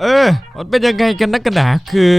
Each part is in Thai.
เออ มันเป็นยังไงกันนักกันหนาคือ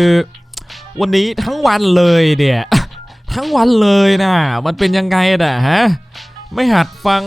วันนี้ทั้งวันเลยเนี่ย ทั้งวันเลยนะมันเป็นยังไงน่ะฮะ ไม่หัดฟัง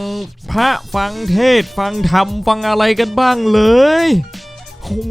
พระฟังเทศ ฟังธรรมฟังอะไรกันบ้างเลย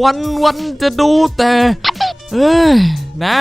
วันวันจะดูแต่เอ้ยนะ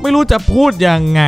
ไม่รู้จะพูดยังไง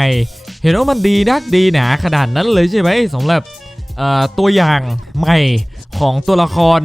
เห็นว่ามันดีนักดีหนาขนาดนั้นเลยใช่ไหมสำหรับตัวอย่างใหม่ของตัวละคร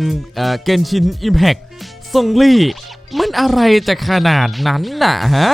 เกนชินอิมแพก ซงลี่ มันอะไรจะขนาดนั้นน่ะฮะ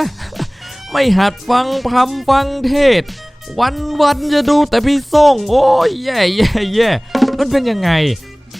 ไม่หัดฟังพรำฟังเทศ วันวันจะดูแต่พี่ส่ง โอ้ยแย่แย่แย่มันเป็นยังไง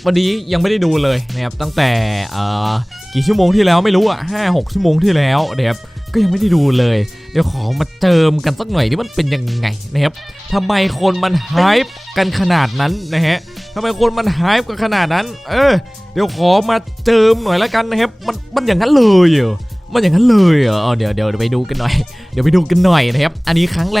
วันนี้ยังไม่ได้ดูเลยนะครับตั้งแต่เอ่อกี่ชั่วโมงที่แล้วไม่รู้อะห้าหกชั่วโมงที่แล้วนะครับก็ยังไม่ได้ดูเลย เดี๋ยวขอมาเจิมกันสักหน่อยที่มันเป็นยังไงนะครับทำไมคนมันไฮป์กันขนาดนั้นนะฮะำไมคนมันไฮป์กันขนาดนั้น เออ เดี๋ยวขอมาเจิมหน่อยละกันนะครับ มันมันอย่างนั้นเลยเหรอมันอย่างนั้นเลยเหรอเดี๋ยวเดี๋ยวไปดูกันหน่อย เดี๋ยวไปดูกันหน่อยนะครับ อันนี้ครั้งแร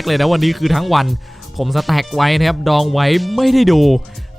กเลยนะวันนี้คือทั้งวัน ผมสแต็กไว้นะครับ ดองไว้ไม่ได้ดู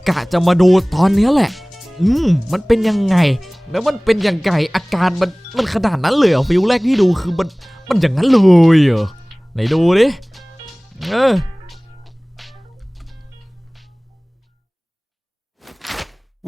กะจะมาดูตอนนี้แหละ อืม มันเป็นยังไง แล้วมันเป็นยังไงอาการมันมันขนาดนั้นเลยเหรอฟิลแรกที่ดูคือมันมันอย่างนั้นเลยเหรอไหนดูดิ เออ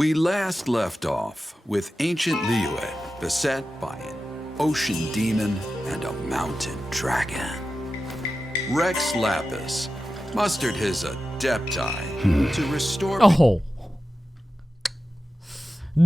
We last left off with ancient Liyue beset by an ocean demon and a mountain dragon. Rex Lapis mustered his adepti to restore โอ้โห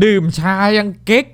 ดื่มชายังเก๊ก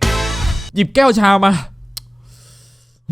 หยิบแก้วชามา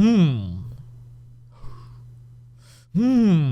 อืม อืม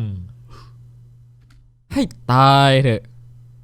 ให้ตายเถอะ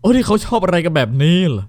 โอ้ที่เขาชอบอะไรกันแบบนี้เหรอ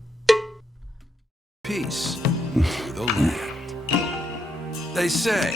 peace through the land. They say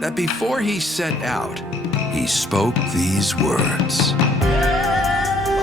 that before he set out, he spoke these words.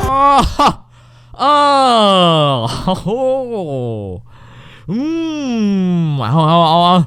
อ้าวอ้าวโอ้โหอืมเอาเอาเอาเอา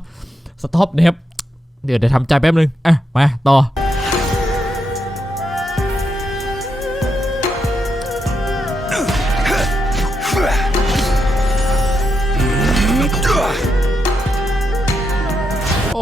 สต็อปนะครับ เดี๋ยวเดี๋ยวทำใจแป๊บนึง อ่ะ มา ต่อ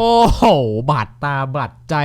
โอ้โหบาดตาบาดใจ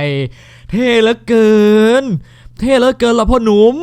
เท่เหลือเกิน เท่เหลือเกินละพ่อหนุ่ม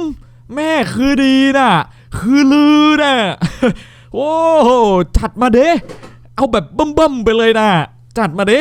แม่คือดีน่ะ คือลือน่ะ โอ้โหจัดมาเด้เอาแบบเบิ่มๆไปเลยน่ะ จัดมาเด้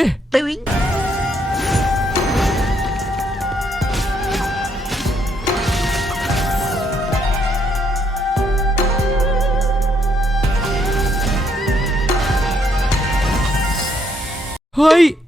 เฮ้ยทำ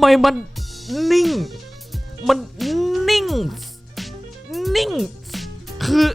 ไมมันนิ่ง มันนิ่ง นิ่ง คือ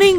นิ่ง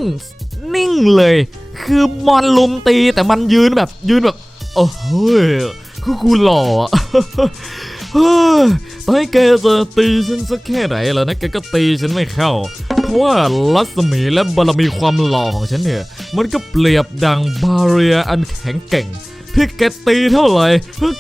นิ่งเลย คือมอนลุมตีแต่มันยืนแบบยืนแบบโอ้เฮ้ยคือกูหล่อเฮ้ยต่อให้แกจะตีฉันสักแค่ไหนแล้วนะแกก็ตีฉันไม่เข้า เพราะว่ารัศมีและบารมีความหล่อของฉันเนี่ย มันก็เปรียบดังบาเรียอันแข็งแกร่ง ที่แกตีเท่าไหร่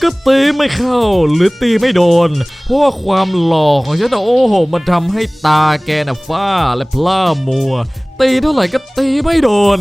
ก็ตีไม่เข้าหรือตีไม่โดน เพราะว่าความหล่อของฉันนะโอ้โห มันทำให้ตาแกน่ะฟ้าและพล่ามัว ตีเท่าไหร่ก็ตีไม่โดน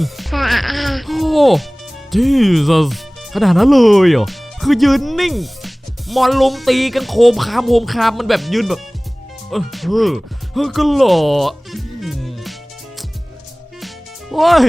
โอ้จีซัสขนาดนั้นเลยเหรอคือยืนนิ่ง มอนลมตีกันโคมคามโคมคามมันแบบยืนแบบเออเออเออก็หล่ออืมโอ้ย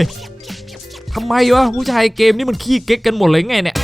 ทำไมวะผู้ชายเกมนี่มันขี้เก๊กกันหมดเลยไงเนี่ย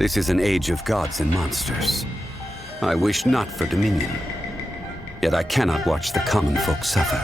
This is an age of gods and monsters. I wish not for dominion. Yet I cannot watch the common folk suffer.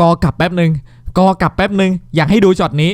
กอกลับแป๊บหนึ่งกอกลับแป๊บหนึ่งอยากให้ดูช็อตนี้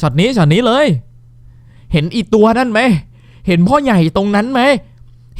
ช็อตนี้ช็อตนี้เลย เห็นอีตัวนั่นไหม เห็นพ่อใหญ่ตรงนั้นไหม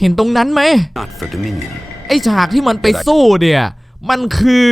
เห็นตรงนั้นไหม Not for dominion. ไอฉากที่มันไปสู้เดียมันคือ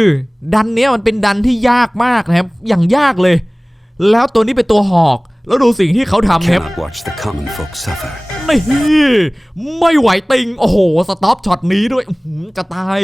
ดันเนี้ยมันเป็นดันที่ยากมากนะครับ อย่างยากเลย แล้วตัวนี้เป็นตัวหอก แล้วดูสิ่งที่เขาทำนะครับ Cannot watch the common folk suffer. นี่ไม่ไหวติง โอ้โห สต็อปช็อตนี้ด้วยอื้อหือจะตาย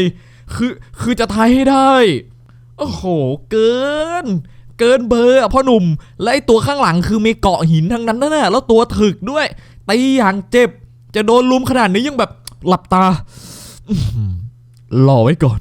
คือ คือจะตายให้ได้ โอ้โห เกิน เกินเบอร์อะพ่อหนุ่ม และไอตัวข้างหลังคือมีเกาะหินทั้งนั้นน่ะแล้วตัวถึกด้วยตีอย่างเจ็บ จะโดนลุมขนาดนี้ยังแบบหลับตาหือรอไว้ก่อน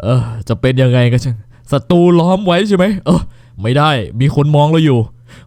เออ จะเป็นยังไงก็ช่างศัตรูล้อมไว้ใช่ไหมเออ ไม่ได้มีคนมองเราอยู่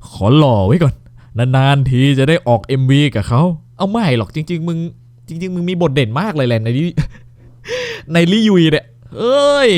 ขอหล่อไว้ก่อน นานๆทีจะได้ออก MV กับเขาเอาไม่หรอกจริง ๆ มึง จริง ๆ มึงมีบทเด่นมากเลยแหละในในลิยุยเนี่ยเอ้ย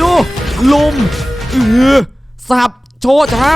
ดูลุมเออสับโชว์ช้า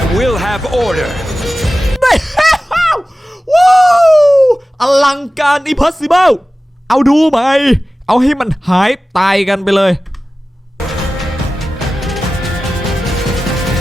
I will have order. ว้าวอลังการ impossible เอาดูไหม เอาให้มันหายตายกันไปเลย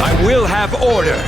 I will have order.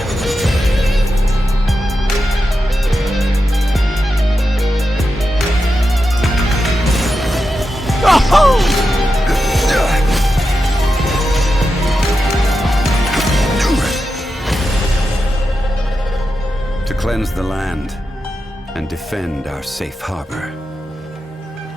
Defend our safe harbor.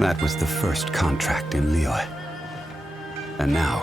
That was the first contract in Liyue. And now,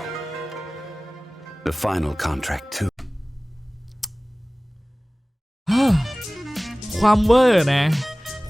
the final contract too. ความเวอร์นะ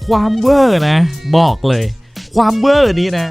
ความเวอร์นะ บอกเลย ความเวอร์นี้นะ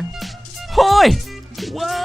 เฮ้ยเว้า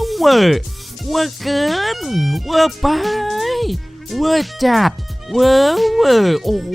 วเวอร์เวอร์เกินเวอร์ไปเวอร์จัดเวอร์เวอร์โอ้โห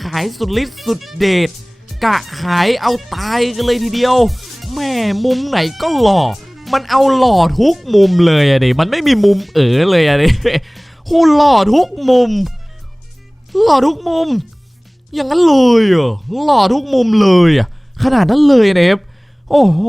ขายสุดฤทธิ์สุดเดช กะขายเอาตายกันเลยทีเดียว แม่มุมไหนก็หล่อ มันเอาหล่อทุกมุมเลยอะดิมันไม่มีมุมเอ๋อเลยอะดิโหหล่อทุกมุม หล่อทุกมุม อย่างนั้นเลยเหรอหล่อทุกมุมเลยอะขนาดนั้นเลยนะเอฟโอ้โห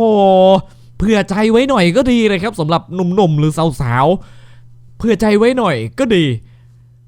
เผื่อใจไว้หน่อยก็ดีเลยครับสำหรับหนุ่มๆหรือสาวๆเผื่อใจไว้หน่อยก็ดี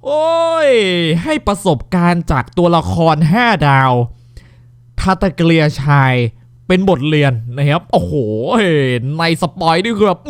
โอ้ย ให้ประสบการณ์จากตัวละคร 5 ดาว ทาตะเกลียชายเป็นบทเรียนนะครับ โอ้โห ในสปอยนี่คือแบบ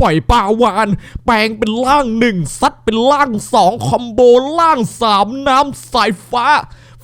ปล่อยปลาวาน แปลงเป็นล่างหนึ่งซัดเป็นล่างสองคอมโบล่างสามน้ำสายฟ้า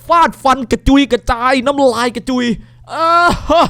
ฟาดฟันกระจุยกระจายน้ำลายกระจุยเออฮะ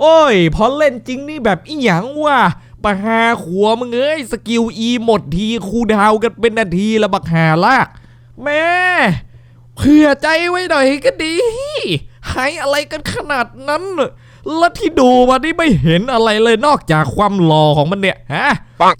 โอ้ย พอเล่นจริงนี่แบบอีหยังว่ะบักหาขัวมึงเอ้ย สกิลอีหมดทีคูดาวกันเป็นนาทีละบักหาลาก แม่เผื่อใจไว้หน่อยก็ดี หายอะไรกันขนาดนั้นน่ะแล้วที่ดูมานี่ไม่เห็นอะไรเลยนอกจากความหล่อของมันเนี่ยฮะ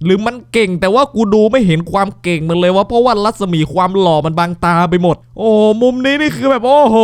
หรือมันเก่งแต่ว่ากูดูไม่เห็นความเก่งมันเลยว่าเพราะว่ารัศมีความหล่อมันบังตาไปหมด โอ้มุมนี้นี่คือแบบโอ้โห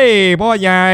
ยพ่อใหญ่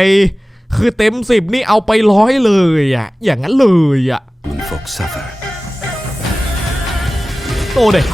คือเต็มสิบนี่เอาไปร้อยเลยอะอย่างนั้นเลยอะ Common folk suffer. โตเด็ก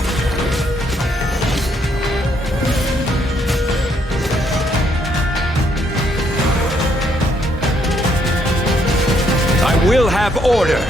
have order.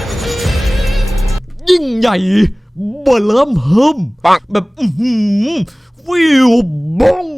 ยิ่งใหญ่เบอร์เริ่มเฮิมแบบอื้อหือวิวบ้อง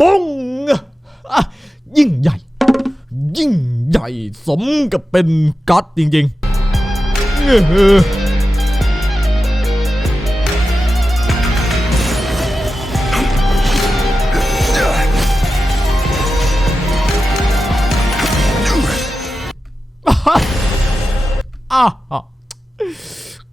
บ้องอะยิ่งใหญ่ ยิ่งใหญ่สมกับเป็นก๊อตจริงๆ อออ้าว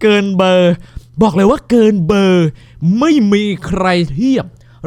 เกินเบอร์ บอกเลยว่าเกินเบอร์ ไม่มีใครเทียบ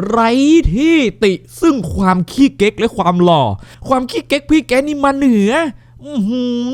ไร้ที่ติซึ่งความขี้เก๊กและความหล่อ ความขี้เก๊กพี่แกนี่มาเหนือ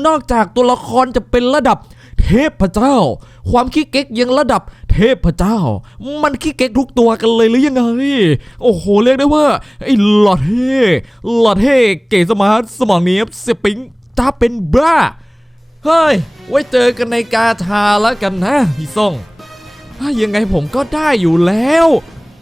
นอกจากตัวละครจะเป็นระดับเทพเจ้า ความขี้เก๊กยังระดับเทพเจ้า มันขี้เก๊กทุกตัวกันเลยหรือยังไง โอ้โห เรียกได้ว่า ไอ้หลอดเท่หลอดเท่เกสมาร์ทสมองเนี้ยเสปิงจ้าเป็นบ้า เฮ้ย ไว้เจอกันในกาชาแล้วกันนะ พี่ส่งถ้ายังไงผมก็ได้อยู่แล้ว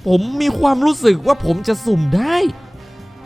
ผมมีความรู้สึกว่าผมจะสุ่มได้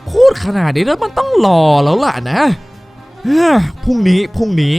พูดขนาดนี้แล้วมันต้องรอแล้วล่ะนะพรุ่งนี้พรุ่งนี้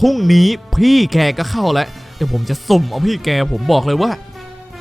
พรุ่งนี้พี่แกก็เข้าแล้วเดี๋ยวผมจะสุ่มเอาพี่แกผมบอกเลยว่า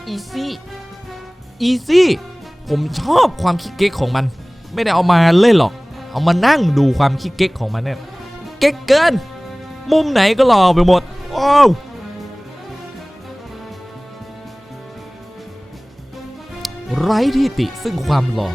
อีซี่อีซี่ผมชอบความคิดเก๊กของมัน ไม่ได้เอามาเล่นหรอก เอามานั่งดูความคิดเก๊กของมันเนี่ยเก๊กเกิน มุมไหนก็รอไปหมดว้าวไร้ที่ติซึ่งความหล่อ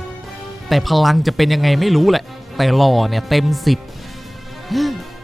แต่พลังจะเป็นยังไงไม่รู้แหละ แต่หล่อเนี่ยเต็มสิบ